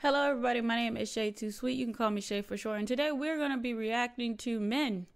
Hello, everybody. My name is Shay Too Sweet. You can call me Shay for short. And today we're going to be reacting to Men,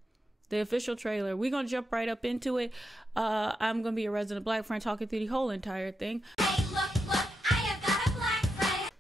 the official trailer. We're going to jump right up into it. Uh, I'm going to be a resident black friend talking through the whole entire thing. Hey, look, look, I have got a black friend.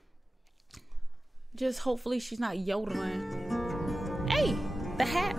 Just hopefully she's not yodeling. Hey, the hat.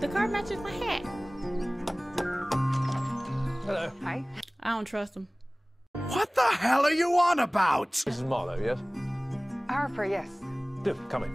The car matches my hat. Hello. Hi. I don't trust him. What the hell are you on about? This is Marlowe, yes? Harper, yes. Do, come in.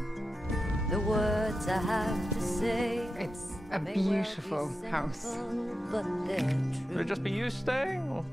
The words I have to say. It's a may well be beautiful house. simple, But they're Would it just be you staying, or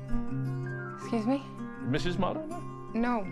Excuse me? Mrs. Marlowe? No? No.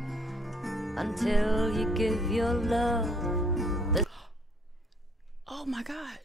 Until you give your love. Oh my God.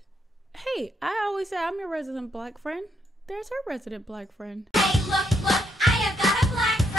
Hey, I always say I'm your resident black friend. There's her resident black friend. Hey, look, look, I have got a black friend.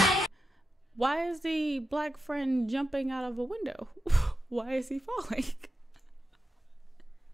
Why is the black friend jumping out of a window? Why is he falling?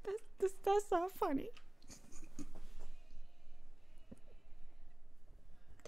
That's, that's, that's not funny.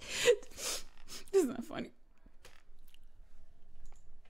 this is not funny.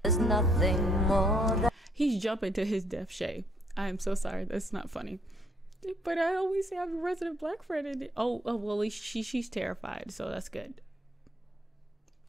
There's nothing more that He's jumping to his death, Shay. I am so sorry. That's not funny. But I always say I'm a resident black friend. And oh, oh, well, she, she's terrified, so that's good.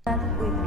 do.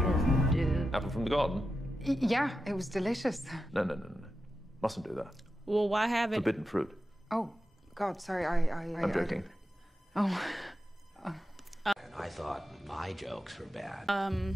Apple from the garden? Yeah, it was delicious. No, no, no, no. no. Mustn't do that. Well, why have it? Forbidden fruit. Oh, God, sorry. I. I, I I'm I- joking. oh. I thought my jokes were bad. Um,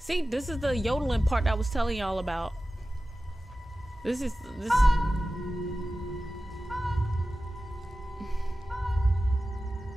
see, this is the yodeling part I was telling y'all about. This is this.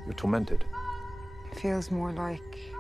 You're tormented. It feels more like.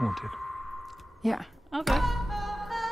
Haunted. Yeah, Okay.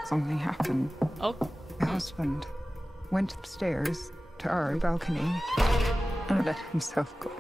something happened. Oh, My husband went upstairs to our balcony and let himself go.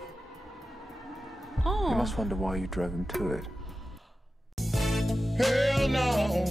Oh. You must wonder why you drove him to it. Hell no.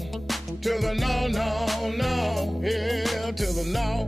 To the no, no, no. Hell to the no.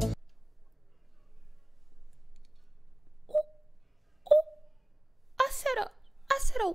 I said a. I said a.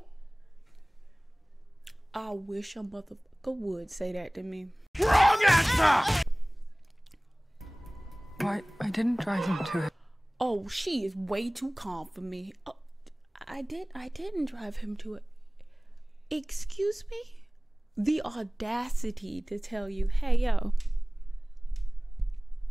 I wish a motherfucker would say that to me. Wrong answer! I, I didn't drive him to it. Oh, she is way too calm for me. Oh, I did. I didn't drive him to it. Excuse me. The audacity to tell you, "Hey, yo,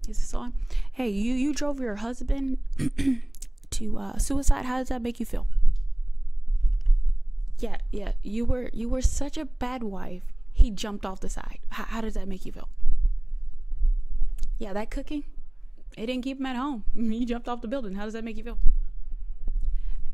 is this on? Hey, you you drove your husband to uh, suicide. How does that make you feel?" Yeah, yeah. You were you were such a bad wife. He jumped off the side. How, how does that make you feel? Yeah, that cooking. It didn't keep him at home. He jumped off the building. How does that make you feel?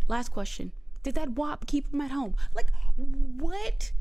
Last question. Did that wop keep him at home? Like, what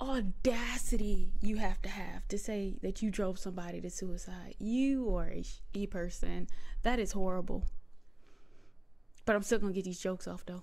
audacity you have to have to say that you drove somebody to suicide? You are a e person. That is horrible. But I'm still gonna get these jokes off though.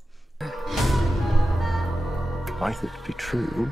I thought it'd be true.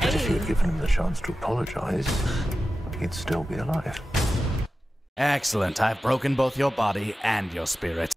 But if you'd given him the chance to apologize, he'd still be alive. Excellent. I've broken both your body and your spirit.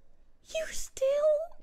You're still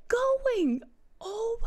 going. Oh,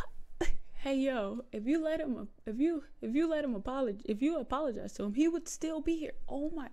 hey yo! If you let him, if you if you let him apologize, if you apologize to him, he would still be here. Oh my,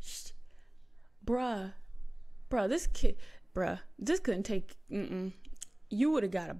Shh. bruh, bruh, this kid, bruh, this couldn't take. Mm-mm. You would have got a.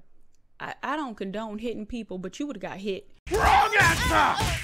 I, I don't condone hitting people, but you would have got hit. Wrong answer!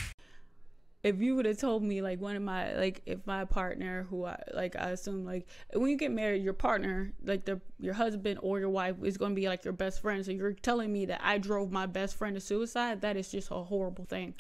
if you would have told me like one of my like if my partner who I like I assume like when you get married your partner like the your husband or your wife is going to be like your best friend so you're telling me that I drove my best friend to suicide that is just a horrible thing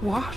What?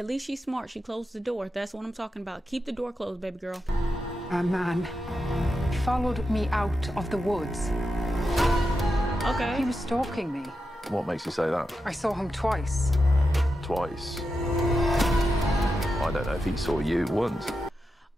At least she's smart she closed the door that's what I'm talking about keep the door closed baby girl A man followed me out of the woods. Okay. He was stalking me. What makes you say that? I saw him twice. Twice. I don't know if he saw you once.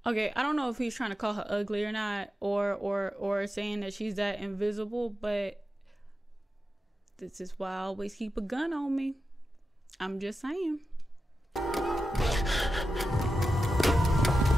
okay I don't know if he's trying to call her ugly or not or or or saying that she's that invisible but this is why I always keep a gun on me I'm just saying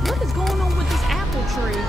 What is going on with this apple tree?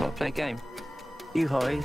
Well, play a game. You hide.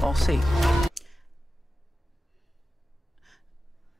I'll see.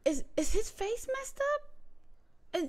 Is is his face messed up? Is,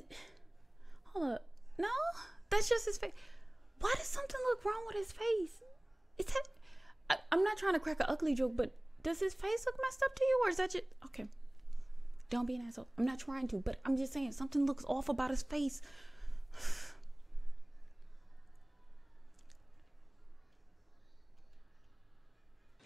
hold up. No, that's just his face. Why does something look wrong with his face? Is that? I, I'm not trying to crack an ugly joke, but does his face look messed up to you, or is that just okay? Don't be an asshole. I'm not trying to, but I'm just saying something looks off about his face.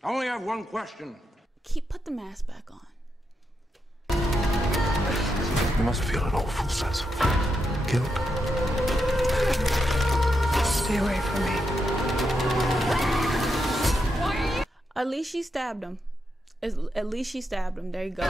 I only have one question. Keep put the mask back on. You must feel an awful sense of guilt. Stay away from me. At least she stabbed him. At at least she stabbed him. There you go.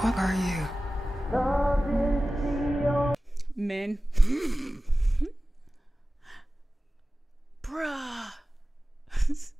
What are you? Men. Bruh.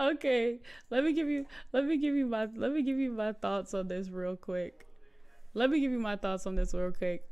okay, let me give you let me give you my let me give you my thoughts on this real quick. Let me give you my thoughts on this real quick.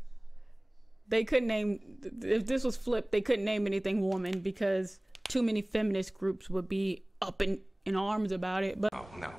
They couldn't name if this was flipped, they couldn't name anything woman because too many feminist groups would be up in, in arms about it. But Oh, no.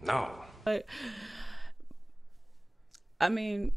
No. But I mean,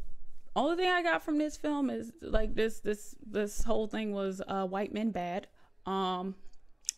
only thing I got from this film is like this this this whole thing was uh, white men bad. Um,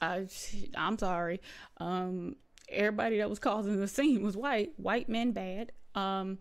I I'm sorry. Um, everybody that was causing the scene was white. White men bad. Um,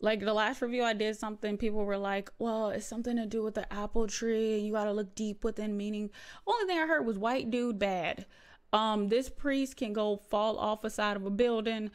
like the last review I did something, people were like, "Well, it's something to do with the apple tree, you got to look deep within meaning." Only thing I heard was white dude bad. Um, this priest can go fall off a side of a building,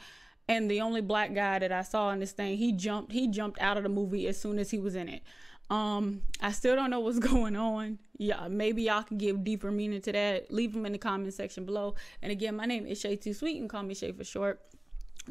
and the only black guy that I saw in this thing, he jumped, he jumped out of the movie as soon as he was in it. Um, I still don't know what's going on. Yeah, maybe y'all can give deeper meaning to that. Leave them in the comment section below. And again, my name is Shay Too Sweet. and call me Shay for short.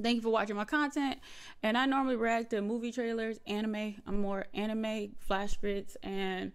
Thank you for watching my content. And I normally react to movie trailers, anime. I'm more anime, Flashgitz, and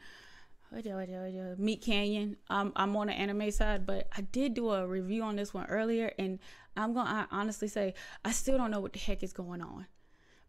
what do I do? I do? Meat Canyon. Um, I'm on the anime side, but I did do a review on this one earlier, and I'm gonna honestly say I still don't know what the heck is going on.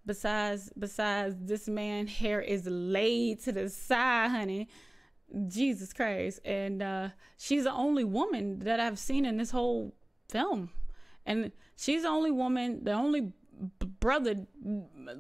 Besides, besides this man hair is laid to the side, honey. Jesus Christ. And uh, she's the only woman that I've seen in this whole film. And she's the only woman, the only brother,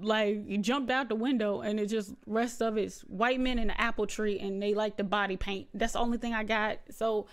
like, he jumped out the window, and it just, rest of it's white men in the apple tree, and they like the body paint. That's the only thing I got. So,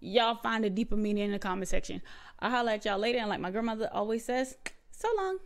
y'all find a deeper meaning in the comment section. I'll holla at y'all later, and like my grandmother always says, so long.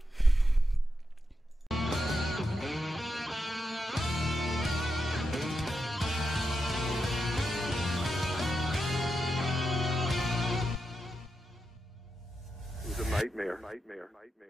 It was a nightmare. Nightmare. Nightmare.